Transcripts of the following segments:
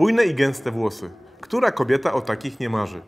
Bujne i gęste włosy. Która kobieta o takich nie marzy?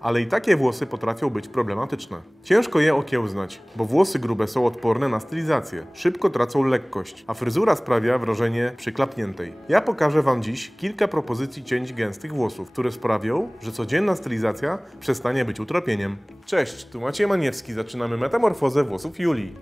Ale i takie włosy potrafią być problematyczne. Ciężko je okiełznać, bo włosy grube są odporne na stylizację. Szybko tracą lekkość, a fryzura sprawia wrażenie przyklapniętej. Ja pokażę Wam dziś kilka propozycji cięć gęstych włosów, które sprawią, że codzienna stylizacja przestanie być utrapieniem. Cześć, tu Maciej Maniewski, zaczynamy metamorfozę włosów Julii.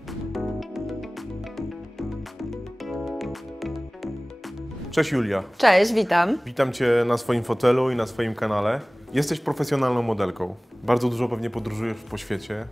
Cześć Julia. Cześć, witam. Witam Cię na swoim fotelu i na swoim kanale. Jesteś profesjonalną modelką. Bardzo dużo pewnie podróżujesz po świecie.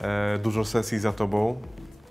E, dużo sesji za Tobą,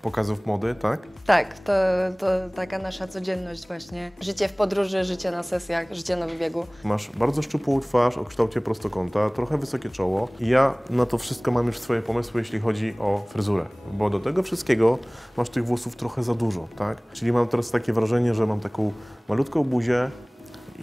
pokazów mody, tak? Tak, to, to taka nasza codzienność właśnie. Życie w podróży, życie na sesjach, życie na wybiegu. Masz bardzo szczupłą twarz o kształcie prostokąta, trochę wysokie czoło ja na to wszystko mam już swoje pomysły, jeśli chodzi o fryzurę. Bo do tego wszystkiego masz tych włosów trochę za dużo, tak? Czyli mam teraz takie wrażenie, że mam taką malutką buzię,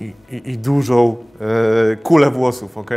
i, i, i dużą e, kulę włosów, ok?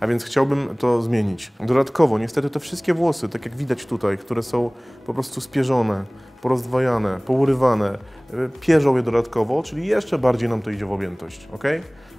A więc chciałbym to zmienić. Dodatkowo, niestety te wszystkie włosy, tak jak widać tutaj, które są po prostu spierzone, porozdwajane, pourywane, e, pierzą je dodatkowo, czyli jeszcze bardziej nam to idzie w objętość, ok?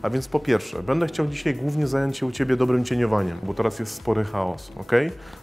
A więc po pierwsze, będę chciał dzisiaj głównie zająć się u Ciebie dobrym cieniowaniem, bo teraz jest spory chaos, ok?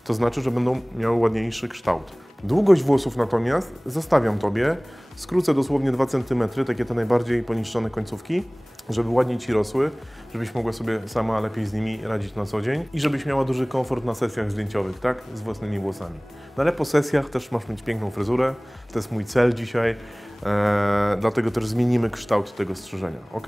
To znaczy, że będą miały ładniejszy kształt. Długość włosów natomiast zostawiam Tobie, skrócę dosłownie 2 cm, takie te najbardziej poniszczone końcówki, żeby ładniej Ci rosły, żebyś mogła sobie sama lepiej z nimi radzić na co dzień i żebyś miała duży komfort na sesjach zdjęciowych, tak? Z własnymi włosami. No ale po sesjach też masz mieć piękną fryzurę, to jest mój cel dzisiaj, eee, dlatego też zmienimy kształt tego strzyżenia, ok?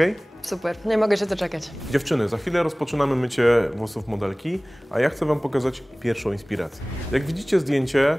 Super, nie mogę się doczekać. Dziewczyny, za chwilę rozpoczynamy mycie włosów modelki, a ja chcę Wam pokazać pierwszą inspirację. Jak widzicie zdjęcie,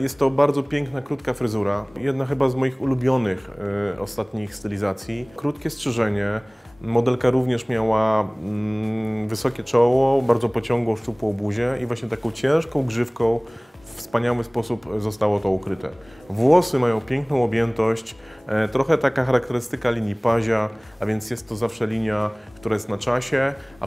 jest to bardzo piękna, krótka fryzura. Jedna chyba z moich ulubionych e, ostatnich stylizacji. Krótkie strzyżenie. Modelka również miała mm, wysokie czoło, bardzo pociągłą, szczupłą buzię i właśnie taką ciężką grzywką w wspaniały sposób zostało to ukryte. Włosy mają piękną objętość, e, trochę taka charakterystyka linii pazia, a więc jest to zawsze linia, która jest na czasie, a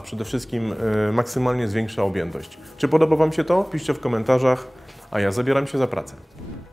przede wszystkim e, maksymalnie zwiększa objętość. Czy podoba Wam się to? Piszcie w komentarzach, a ja zabieram się za pracę.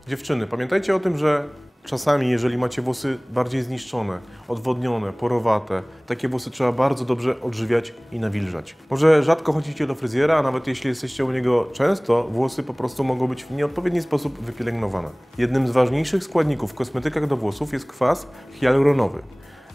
Dziewczyny, pamiętajcie o tym, że Czasami, jeżeli macie włosy bardziej zniszczone, odwodnione, porowate, takie włosy trzeba bardzo dobrze odżywiać i nawilżać. Może rzadko chodzicie do fryzjera, a nawet jeśli jesteście u niego często, włosy po prostu mogą być w nieodpowiedni sposób wypielęgnowane. Jednym z ważniejszych składników w kosmetykach do włosów jest kwas hialuronowy.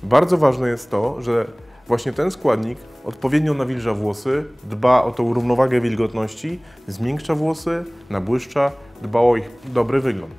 Bardzo ważne jest to, że właśnie ten składnik odpowiednio nawilża włosy, dba o tą równowagę wilgotności, zmiękcza włosy, nabłyszcza, dba o ich dobry wygląd.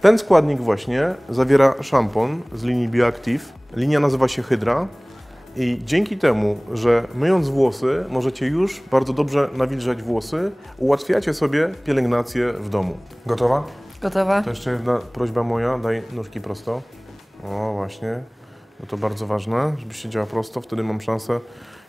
Ten składnik właśnie zawiera szampon z linii Bioactive. Linia nazywa się Hydra i dzięki temu, że myjąc włosy możecie już bardzo dobrze nawilżać włosy, ułatwiacie sobie pielęgnację w domu. Gotowa? Gotowa? To jeszcze jedna prośba moja, daj nóżki prosto. O, właśnie. No to bardzo ważne, żebyś siedziała prosto, wtedy mam szansę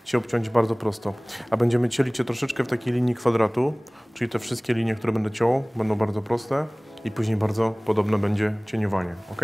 Cię obciąć bardzo prosto. A będziemy cielić Cię troszeczkę w takiej linii kwadratu, czyli te wszystkie linie, które będę ciął, będą bardzo proste i później bardzo podobne będzie cieniowanie, ok?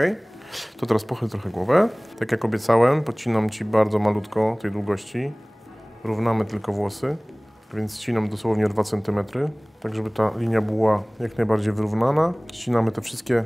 To teraz pochyl trochę głowę. Tak jak obiecałem, podcinam Ci bardzo malutko tej długości. Równamy tylko włosy, więc ścinam dosłownie 2 cm, tak żeby ta linia była jak najbardziej wyrównana. Ścinamy te wszystkie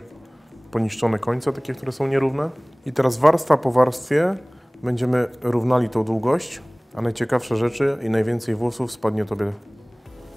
poniszczone końce, takie, które są nierówne. I teraz warstwa po warstwie będziemy równali tą długość, a najciekawsze rzeczy i najwięcej włosów spadnie Tobie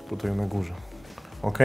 tutaj na górze. Ok?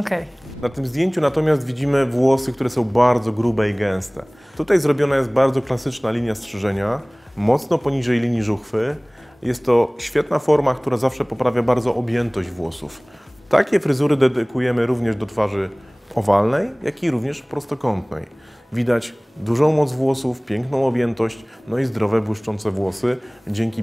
Okej. Na tym zdjęciu natomiast widzimy włosy, które są bardzo grube i gęste. Tutaj zrobiona jest bardzo klasyczna linia strzyżenia, mocno poniżej linii żuchwy. Jest to świetna forma, która zawsze poprawia bardzo objętość włosów. Takie fryzury dedykujemy również do twarzy owalnej, jak i również prostokątnej. Widać dużą moc włosów, piękną objętość, no i zdrowe, błyszczące włosy dzięki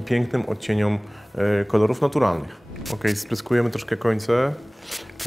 pięknym odcieniom e, kolorów naturalnych. Ok, spryskujemy troszkę końce.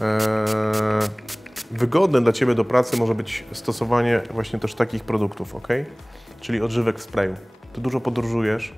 Eee, wygodne dla Ciebie do pracy może być stosowanie właśnie też takich produktów, ok? Czyli odżywek w sprayu. Ty dużo podróżujesz,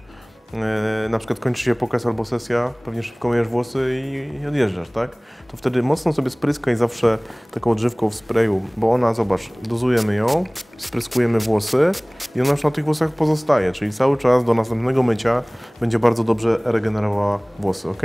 na przykład kończy się pokaz albo sesja, pewnie szybko myjesz włosy i odjeżdżasz, tak? To wtedy mocno sobie spryskaj zawsze taką odżywką w sprayu, bo ona, zobacz, dozujemy ją, spryskujemy włosy i ona już na tych włosach pozostaje, czyli cały czas do następnego mycia będzie bardzo dobrze regenerowała włosy, ok?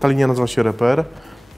Ta linia nazywa się Repair.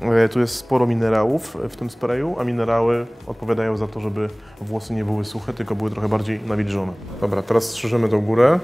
E, tu jest sporo minerałów w tym sprayu, a minerały odpowiadają za to, żeby włosy nie były suche, tylko były trochę bardziej nawilżone. Dobra, teraz strzyżemy tą górę.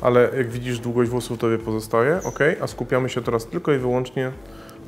Ale jak widzisz długość włosów tobie pozostaje, ok? A skupiamy się teraz tylko i wyłącznie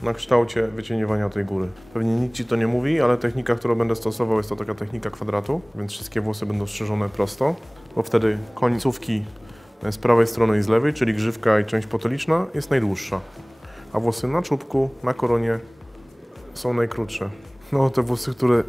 na kształcie wycieniowania tej góry. Pewnie nikt Ci to nie mówi, ale technika, którą będę stosował jest to taka technika kwadratu, więc wszystkie włosy będą strzyżone prosto, bo wtedy końcówki z prawej strony i z lewej, czyli grzywka i część potyliczna jest najdłuższa, a włosy na czubku, na koronie są najkrótsze. No te włosy, które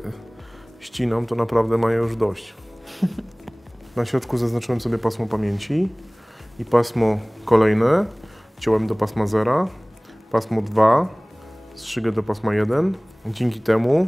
ścinam, to naprawdę mają już dość. Na środku zaznaczyłem sobie pasmo pamięci i pasmo kolejne. Ciąłem do pasma 0, pasmo 2, strzygę do pasma 1. Dzięki temu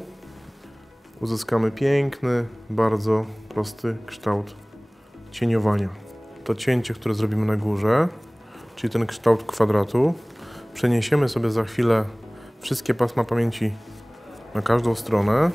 uzyskamy piękny, bardzo prosty kształt cieniowania. To cięcie, które zrobimy na górze, czyli ten kształt kwadratu, przeniesiemy sobie za chwilę wszystkie pasma pamięci na każdą stronę,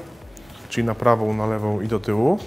czyli na prawą, na lewą i do tyłu.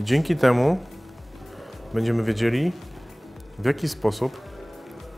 Dzięki temu będziemy wiedzieli, w jaki sposób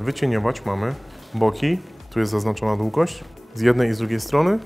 wycieniować mamy boki. Tu jest zaznaczona długość z jednej i z drugiej strony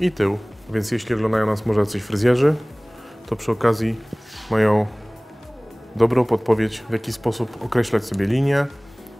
i tył. Więc jeśli oglądają nas może jacyś fryzjerzy, to przy okazji mają dobrą podpowiedź, w jaki sposób określać sobie linię,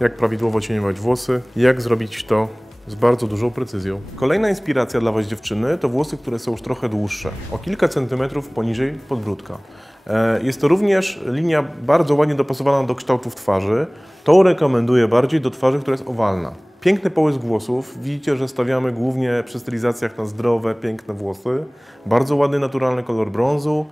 jak prawidłowo cieniować włosy, jak zrobić to z bardzo dużą precyzją. Kolejna inspiracja dla Was dziewczyny to włosy, które są już trochę dłuższe, o kilka centymetrów poniżej podbródka. E, Jest to również linia bardzo ładnie dopasowana do kształtów twarzy. To rekomenduję bardziej do twarzy, która jest owalna. Piękny połysk włosów. Widzicie, że stawiamy głównie przy stylizacjach na zdrowe, piękne włosy. Bardzo ładny, naturalny kolor brązu.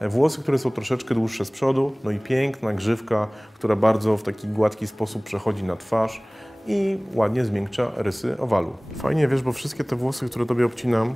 E, Włosy, które są troszeczkę dłuższe z przodu. No i piękna grzywka, która bardzo w taki gładki sposób przechodzi na twarz i ładnie zmiękcza rysy owalu. Fajnie wiesz, bo wszystkie te włosy, które tobie obcinam,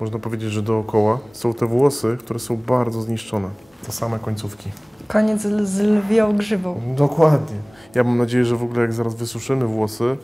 można powiedzieć, że dookoła, są te włosy, które są bardzo zniszczone. Te same końcówki. Koniec z, lwią grzywą. Dokładnie. Ja mam nadzieję, że w ogóle jak zaraz wysuszymy włosy,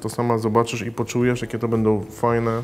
to sama zobaczysz i poczujesz, jakie to będą fajne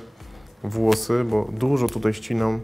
włosy, bo dużo tutaj ścinam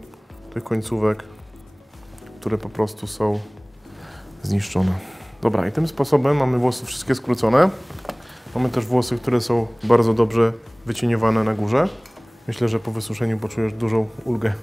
tych końcówek, które po prostu są zniszczone. Dobra, i tym sposobem mamy włosy wszystkie skrócone. Mamy też włosy, które są bardzo dobrze wycieniowane na górze. Myślę, że po wysuszeniu poczujesz dużą ulgę.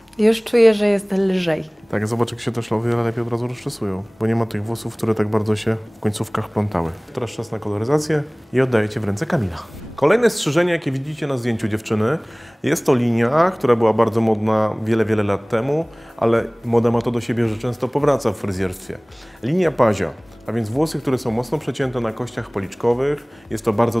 Już czuję, że jest lżej. Tak, zobacz jak się też o wiele lepiej od razu rozczesują, bo nie ma tych włosów, które tak bardzo się w końcówkach plątały. Teraz czas na koloryzację i oddaję Cię w ręce Kamila. Kolejne strzyżenie, jakie widzicie na zdjęciu dziewczyny, jest to linia, która była bardzo modna wiele, wiele lat temu, ale moda ma to do siebie, że często powraca w fryzjerstwie. Linia pazia, a więc włosy, które są mocno przecięte na kościach policzkowych. Jest to bardzo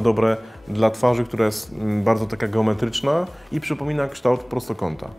dobre dla twarzy, która jest mm, bardzo taka geometryczna i przypomina kształt prostokąta.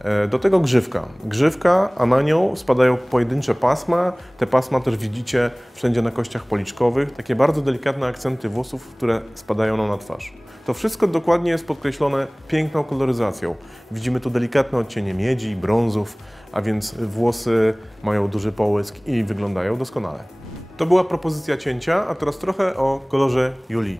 E, Do tego grzywka. Grzywka, a na nią spadają pojedyncze pasma. Te pasma też widzicie wszędzie na kościach policzkowych. Takie bardzo delikatne akcenty włosów, które spadają na twarz. To wszystko dokładnie jest podkreślone piękną koloryzacją. Widzimy tu delikatne odcienie miedzi, brązów, a więc włosy mają duży połysk i wyglądają doskonale. To była propozycja cięcia, a teraz trochę o kolorze Julii.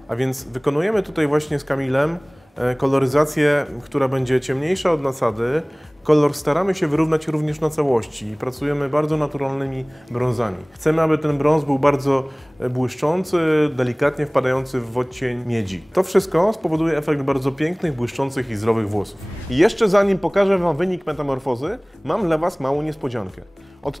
A więc wykonujemy tutaj właśnie z Kamilem e, koloryzację, która będzie ciemniejsza od nasady. Kolor staramy się wyrównać również na całości i pracujemy bardzo naturalnymi brązami. Chcemy, aby ten brąz był bardzo e, błyszczący, delikatnie wpadający w odcień miedzi. To wszystko spowoduje efekt bardzo pięknych, błyszczących i zdrowych włosów. I jeszcze zanim pokażę Wam wynik metamorfozy, mam dla Was małą niespodziankę. Od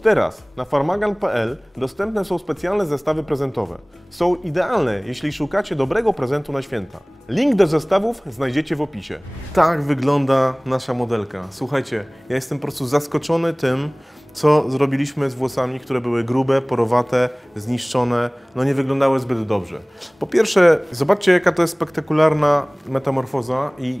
teraz na farmagan.pl dostępne są specjalne zestawy prezentowe. Są idealne, jeśli szukacie dobrego prezentu na święta. Link do zestawów znajdziecie w opisie. Tak wygląda nasza modelka. Słuchajcie, ja jestem po prostu zaskoczony tym, co zrobiliśmy z włosami, które były grube, porowate, zniszczone, no nie wyglądały zbyt dobrze. Po pierwsze, zobaczcie jaka to jest spektakularna metamorfoza i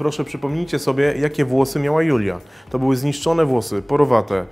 proszę przypomnijcie sobie, jakie włosy miała Julia. To były zniszczone włosy, porowate,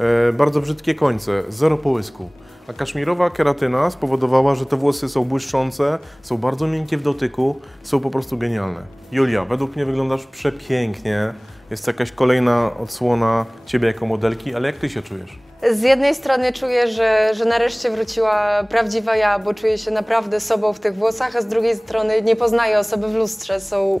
e, bardzo brzydkie końce, zero połysku. A kaszmirowa keratyna spowodowała, że te włosy są błyszczące, są bardzo miękkie w dotyku, są po prostu genialne. Julia, według mnie wyglądasz przepięknie. Jest to jakaś kolejna odsłona Ciebie jako modelki, ale jak Ty się czujesz? Z jednej strony czuję, że, że nareszcie wróciła prawdziwa ja, bo czuję się naprawdę sobą w tych włosach, a z drugiej strony nie poznaję osoby w lustrze. Są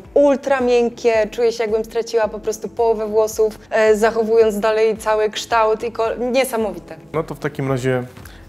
ultra miękkie, czuję się jakbym straciła po prostu połowę włosów, e, zachowując dalej cały kształt i niesamowite. No to w takim razie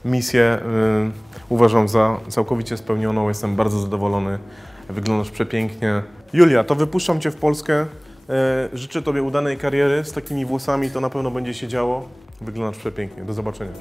misję y, uważam za całkowicie spełnioną. Jestem bardzo zadowolony. Wyglądasz przepięknie. Julia, to wypuszczam Cię w Polskę. Y, życzę Tobie udanej kariery. Z takimi włosami to na pewno będzie się działo. Wyglądasz przepięknie. Do zobaczenia.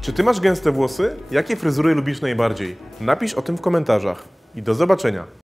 Czy ty masz gęste włosy? Jakie fryzury lubisz najbardziej? Napisz o tym w komentarzach. I do zobaczenia!